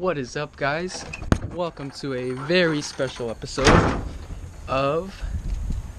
What is up, guys? Welcome to a very special episode of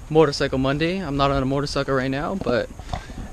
Motorcycle Monday. I'm not on a motorcycle right now, but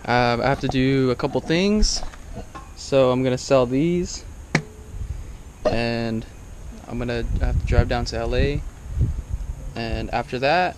uh, I have to do a couple things. So I'm gonna sell these, and I'm gonna have to drive down to LA. And after that,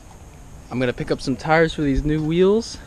I'm gonna pick up some tires for these new wheels,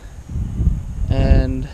and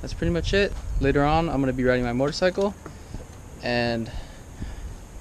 that's pretty much it. Later on, I'm gonna be riding my motorcycle, and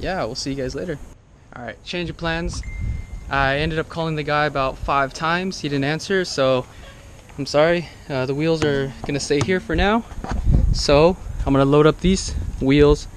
yeah, we'll see you guys later. All right, change of plans. I ended up calling the guy about five times. He didn't answer, so I'm sorry. Uh, the wheels are gonna stay here for now. So I'm gonna load up these wheels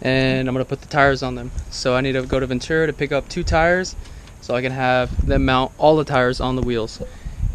and I'm gonna put the tires on them. So I need to go to Ventura to pick up two tires so I can have them mount all the tires on the wheels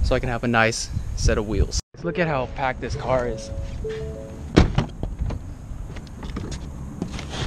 so I can have a nice set of wheels. Look at how packed this car is.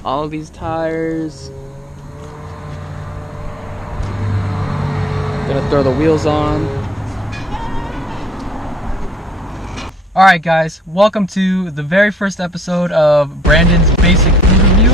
All these tires. Gonna throw the wheels on. Alright guys, welcome to the very first episode of Brandon's Basic Food Review.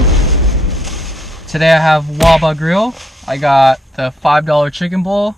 Today I have Waba Grill. I got the $5 chicken bowl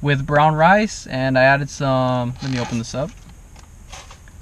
with brown rice and I added some, let me open this up.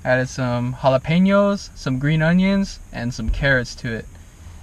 Added some jalapenos, some green onions, and some carrots to it.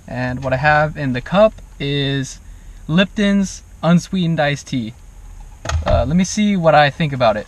And what I have in the cup is Lipton's unsweetened iced tea. Uh, let me see what I think about it.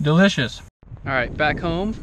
Delicious. All right, back home.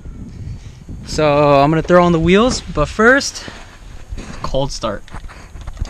So I'm gonna throw on the wheels, but first, cold start.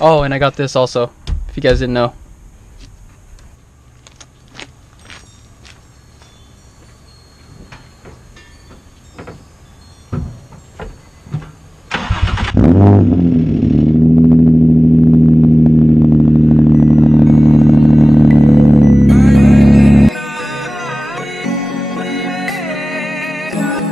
Oh, and I got this also, if you guys didn't know.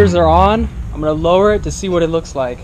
The are on. I'm gonna lower it to see what it looks like.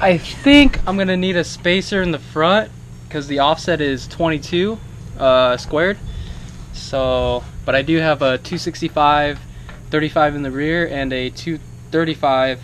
I think I'm gonna need a spacer in the front because the offset is 22 uh, squared. So, but I do have a 265 35 in the rear and a 235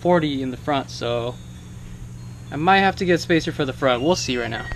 40 in the front. So I might have to get a spacer for the front. We'll see right now.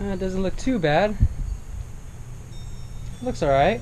Uh, it doesn't look too bad. Looks alright.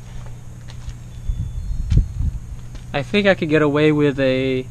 I think I could get away with a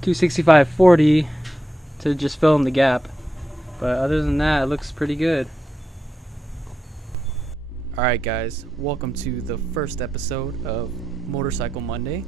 265-40 to just fill in the gap. But other than that, it looks pretty good. Alright guys, welcome to the first episode of Motorcycle Monday.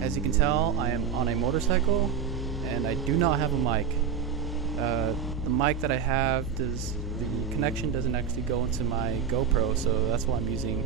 As you can tell, I am on a motorcycle and I do not have a mic. The mic that I have does the connection doesn't actually go into my GoPro, so that's why I'm using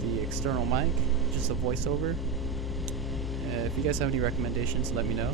the external mic, just a voiceover. Uh, if you guys have any recommendations, let me know.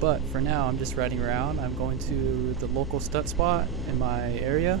But for now, I'm just riding around. I'm going to the local stud spot in my area,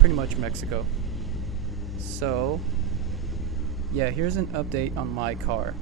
pretty much Mexico. So, yeah, here's an update on my car.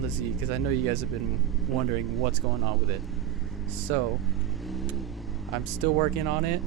Let's because I know you guys have been wondering what's going on with it. So, I'm still working on it.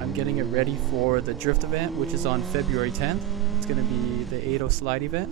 I'm getting it ready for the drift event, which is on February 10th. It's going to be the 80 slide event.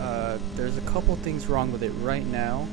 Uh, there's a couple things wrong with it right now.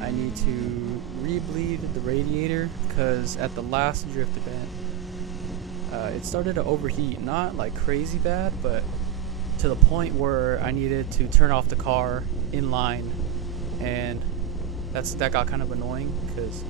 I need to re-bleed the radiator because at the last drift event, uh, it started to overheat. Not like crazy bad, but to the point where I needed to turn off the car in line and that's that got kind of annoying because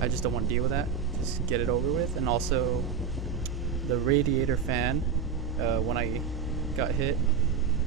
I just don't want to deal with that. Just get it over with. And also, the radiator fan, uh, when I got hit,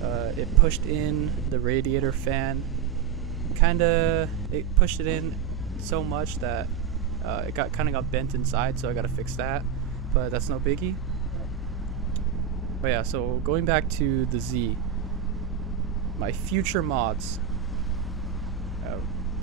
uh, it pushed in the radiator fan. Kind of, it pushed it in so much that uh, it got kind of got bent inside. So I got to fix that. But that's no biggie. But yeah, so going back to the Z, my future mods. Uh,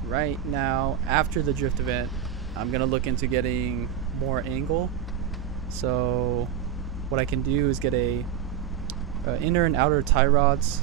right now, after the drift event, I'm gonna look into getting more angle. So, what I can do is get a uh, inner and outer tie rods,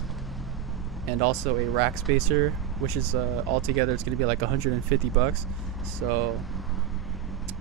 and also a rack spacer, which is uh, altogether it's gonna be like 150 bucks. So,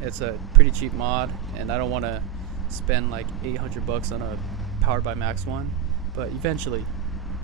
it's a pretty cheap mod, and I don't want to spend like 800 bucks on a Parts Shop Max one, but eventually,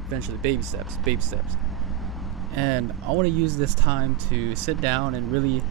eventually, baby steps, baby steps. And I want to use this time to sit down and really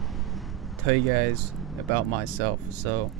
tell you guys about myself. So,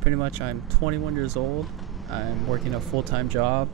pretty much, I'm 21 years old. I'm working a full time job,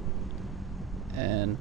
and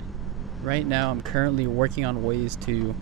right now, I'm currently working on ways to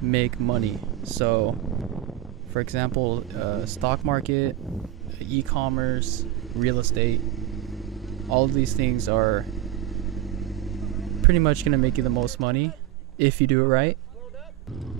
make money. So, for example, uh, stock market, e commerce, real estate, all of these things are pretty much going to make you the most money if you do it right.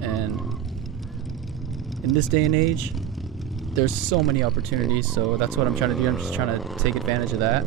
And in this day and age, there's so many opportunities, so that's what I'm trying to do. I'm just trying to take advantage of that.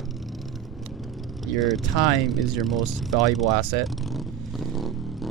Your time is your most valuable asset,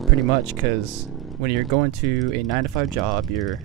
pretty much, because when you're going to a nine to five job, you're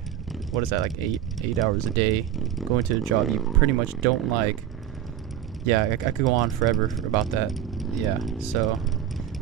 what is that like eight eight hours a day going to a job you pretty much don't like yeah, I, I could go on forever about that. Yeah, so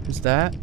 there's that.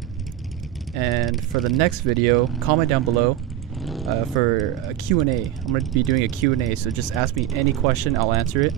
And for the next video, comment down below uh, for a Q&A. I'm going to be doing a Q&A, so just ask me any question, I'll answer it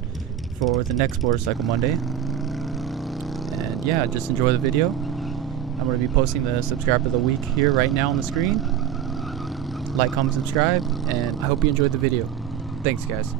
for the next Motorcycle Monday. And yeah, just enjoy the video. I'm going to be posting the subscribe of the week here right now on the screen. Like, comment, subscribe, and I hope you enjoyed the video. Thanks, guys.